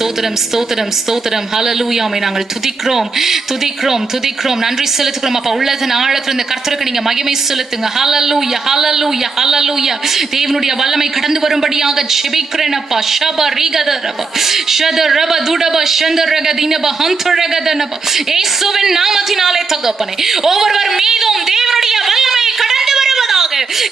ஸ்தோத்திரம் ஸ்தோத்திரம் ஸ்தோத்திரம். ஹலலூயாமை நாங்கள் துதிக்கிறோம் துதிக்கிறோம் துதிக்கிறோம். நன்றி செலுத்துக்கிறோம் அப்பா உள்ளதன் ஆழத்துல இந்த கர்த்தருக்கு நீங்க மகிமை செலுத்துங்க. ஹலலூய ஹலலூய ஹலலூய தேவனுடைய வல்லமை கடந்து வரும்படியாக ஜெபிக்கிறேன் அப்பா. ஷப ரீகத ரப ஷத ரப துடப ஷந்த ரக தினப ஹந்த ரக தனப. ஏசுவின் நாமத்தினாலே தகப்பனே ஒவ்வொருவர் மீதும் தேவனுடைய வல்லமை கடந்து வருவதாக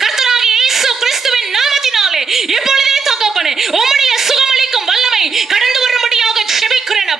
கர்த்தராக இயேசு கிறிஸ்துவின் நாமத்தினாலே இப்போ தகப்பனே உம்முடைய சுகமளிக்கும் வல்லமை கடந்து வரும்படியாக ஜெபிக்கிறேன் அப்பா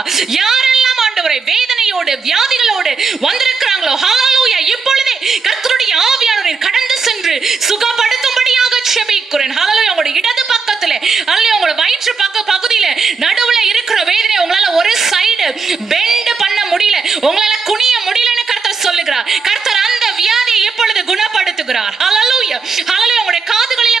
யாரெல்லாம் ஆண்டவரை வேதனையோடு வியாதிகளோடு வந்திருக்கிறாங்களோ ஹalleluya இப்பொழுதே கர்த்தருடைய ஆவியானவரை கடந்து சென்று சுகப்படுத்தும்படியாக ஜெபிக்கிறேன் ஹalleluya உங்களுடைய இடது பக்கத்துல அல்லது உங்களோட வயிற்று பக்க பகுதியில நடுவுல இருக்கிற வேதனை உங்களால ஒரு சைடு பெண்ட் பண்ண முடியல உங்களால குனிய முடியலன்னு கர்த்தர் சொல்லுகிறார். கர்த்தர் அந்த வியாதியை இப்பொழுது குணப்படுத்துகிறார். ஹalleluya ஹalleluya உங்களுடைய காதுகளிலே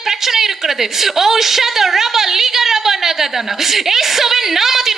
பிரச்சனை இருக்கிறது. ஓ ஷத ரப லிக ரப நகதன. இயேசுவின் நாமத்தில்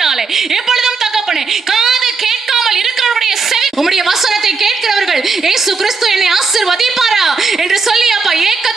எப்பொழுதும் தகப்பனே காது கேட்காமல் இருக்கிறவருடைய செவி உம்முடைய வசனத்தை கேட்கிறவர்கள் இயேசு கிறிஸ்து என்னை ஆசீர்வதிப்பாரா என்று சொல்லி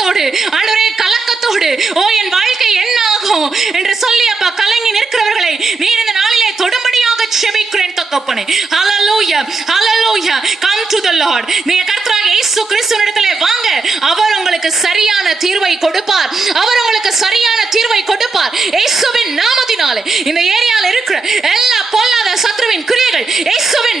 அப்பா ஆண்டவரே கலக்கத்தோடு ஓ என் வாழ்க்கை என்ன ஆகும்? என்று சொல்லி அப்பா கலங்கி நிற்கிறவர்களை நீர் இந்த நாளிலே தொடும்படியாக செபிக்கிறேன் தகப்பனே ஹalleluya ஹalleluya கம் டு தி லார்ட் நீங்க கர்த்தராக இயேசு கிறிஸ்துவினிடத்திலே வாங்க. அவர் உங்களுக்கு சரியான தீர்வை கொடுப்பார். அவர் உங்களுக்கு சரியான தீர்வை கொடுப்பார். இயேசுவின் நாமத்தினாலே. இந்த ஏரியால இருக்கிற எல்லா பொல்லாத சத்ருவின் கிரியைகள் இயேசுவின்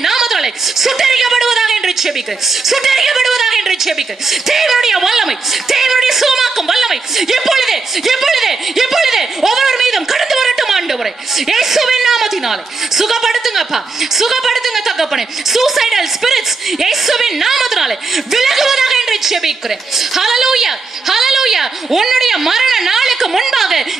நாமத்தினாலே சுட்டரிக்கப்படுவதாக என்று செபிக்கிறேன். சுட்டரிக்கப்படு என்று ஜெபிக்கிறேன் தேவனுடைய வல்லமை தேவனுடைய சுகமாக்கும் வல்லமை. இப்பொழுதே இப்பொழுதே இப்பொழுதே ஒவ்வொரு மீதும் கடந்து வரட்டும் ஆண்டவரே. இயேசுவின் நாமத்தினாலே. சுகப்படுத்துங்கப்பா சுகப்படுத்துங்க தகப்பனே. சூசைடல் ஸ்பிரிட்ஸ் இயேசுவின் நாமத்தினாலே விலகுவதாக என்று ஜெபிக்கிறேன். ஹalleluya ஹalleluya உன்னுடைய மரண நாளுக்கு முன்பாக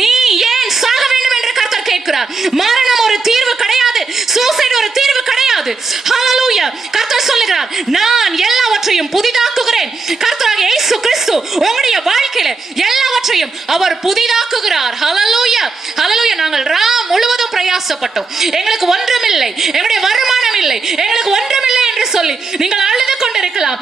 நீ ஏன் சாக வேண்டும் என்று கர்த்தர் கேட்கிறார். மரணம் ஒரு தீர்வு கிடையாது. சூசைட் ஒரு தீர்வு கிடையாது ஹalleluya கர்த்தர் சொல்லுகிறார் நான் எல்லாவற்றையும் புதிதாக்குகிறேன் கர்த்தராக இயேசு கிறிஸ்து உங்களுடைய வாழ்க்கையில எல்லாவற்றையும் அவர் புதிதாக்குகிறார். ஹலலூயா ஹலலூயா நாங்கள் ரா முழுவதும் பிரயாசப்பட்டோம். எங்களுக்கு ஒன்றுமில்லை. எங்களுடைய வருமானம் இல்லை. எங்களுக்கு ஒன்றுமில்லை என்று சொல்லி நீங்கள் அழுது கொண்டிருக்கலாம்.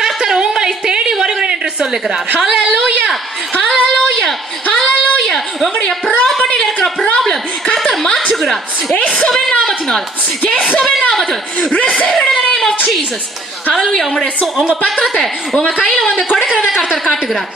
கர்த்தர் உங்களை தேடி வருகிறேன் என்று சொல்லுகிறார். ஹலலூயா ஹலலூயா ஹலலூயா உங்களுடைய ப்ராப்பர்ட்டியில் இருக்கிற ப்ராப்ளம் கர்த்தர் மாற்றுகிறார். இயேசுவின் நாமத்தினால். இயேசுவின் நாமத்தில். Receive in the name of Jesus ஹalleluya உங்களுடைய உங்க பத்திரத்தை உங்க கையில வந்து கொடுக்கிறத கர்த்தர் காட்டுகிறார்.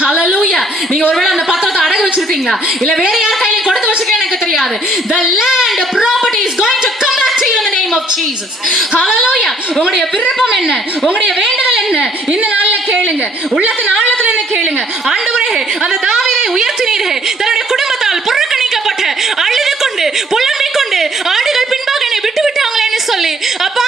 ஹalleluya நீங்க ஒருவேளை அந்த பத்திரத்தை அடகு வச்சிருக்கீங்களா? இல்ல வேற யார் கையில கொடுத்து வச்சிருக்கேன் எனக்கு தெரியாது. The land the property is going to come back to you in the name of Jesus. Hallelujah. உங்களுடைய விருப்பம் என்ன? உங்களுடைய வேண்டுதல் என்ன? இந்த நாள்ல கேளுங்க. உள்ளத்தின் ஆழத்துல என்ன கேளுங்க. ஆண்டவரே அந்த தாவீதை உயர்த்தினீர்கள் தன்னுடைய குடும்பத்தால் புறக்கணிக்கப்பட்ட அழுது கொண்டு புலம்பிக் கொண்டு ஆடுகள் பின்பாக என்னை விட்டு விட்டாங்களேன்னு சொல்லி அப்பா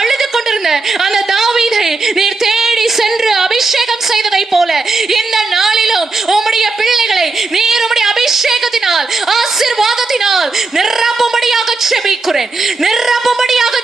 அழுது கொண்டிருந்த அந்த தாவீதை நீர் தேடி சென்று அபிஷேகம் செய்ததை போல இந்த நாளிலும் உம்முடைய பிள்ளைகளை நீர் உம்முடைய அபிஷேகத்தினால் ஆசீர்வாதத்தினால் நிரப்பும்படியாக செபிக்கிறேன் நிரப்பும்படியாக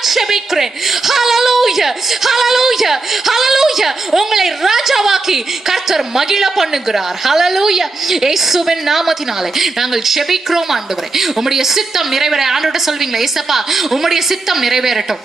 செபிக்கிறேன் உங்களை ராஜாவாக்கி கர்த்தர் மகிழ பண்ணுகிறார். ஹalleluya. இயேசுவின் நாமத்தினாலே நாங்கள் செபிக்கிறோம் ஆண்டவரே. உம்முடைய சித்தம் நிறைவேற ஆண்டவர்ட்ட சொல்வீங்களா ஏசப்பா? உம்முடைய சித்தம் நிறைவேறட்டும்.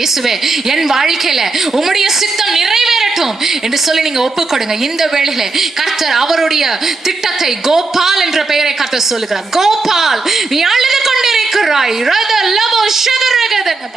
இயேசுவே என் வாழ்க்கையில உம்முடைய சித்தம் நிறைவேறட்டும் என்று சொல்லி நீங்க ஒப்பு கொடுங்க இந்த வேளையில கர்த்தர் அவருடைய திட்டத்தை கோபால் என்ற பெயரை கர்த்தர் சொல்லுகிறார். கோபால் நீ அழுது கொண்டிருக்கிறாய் ரத லபோ ஷதரகதனப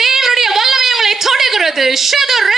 தேவனுடைய வல்லமை உங்களை தொடுகிறது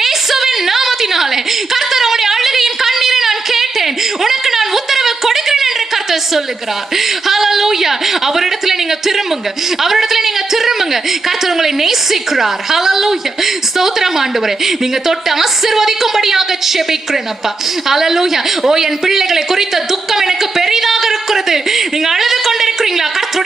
இயேசுவின் நாமத்தினாலே கர்த்தர் உங்களுடைய அழுகையின் கண்ணீரை நான் கேட்டேன். உனக்கு நான் உத்தரவு கொடுக்கிறேன் என்று கர்த்தர் சொல்லுகிறார். ஹalleluya அவரிடத்துல நீங்க திரும்புங்க. அவரிடத்துல நீங்க திரும்புங்க. கர்த்தர் உங்களை நேசிக்கிறார். ஹalleluya ஸ்தோத்திரம் ஆண்டவரே. நீங்க தொட்டு ஆசீர்வதிக்கும்படியாக ஜெபிக்கிறேன் அப்பா. ஹalleluya ஓ என் பிள்ளைகளை குறித்த துக்கம் எனக்கு பெரிதாக இருக்கிறது. நீங்க அழுது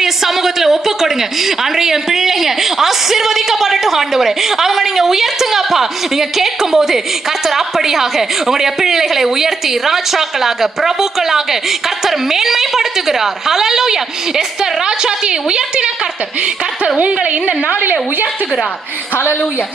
கர்த்தருடைய சமூகத்துல ஒப்பு கொடுங்க. அன்றைய என் பிள்ளைங்க ஆசீர்வதிக்கப்படட்டும் ஆண்டவரே. அவங்க நீங்க உயர்த்துங்கப்பா. நீங்க கேட்கும் போது கர்த்தர் அப்படியாக உங்களுடைய பிள்ளைகளை உயர்த்தி ராஜாக்களாக பிரபுக்களாக கர்த்தர் மேன்மைப்படுத்துகிறார். ஹலலூயா எஸ்தர் ராஜாத்தியை உயர்த்தின கர்த்தர். கர்த்தர் உங்களை இந்த நாளிலே உயர்த்துகிறார். ஹலலூயா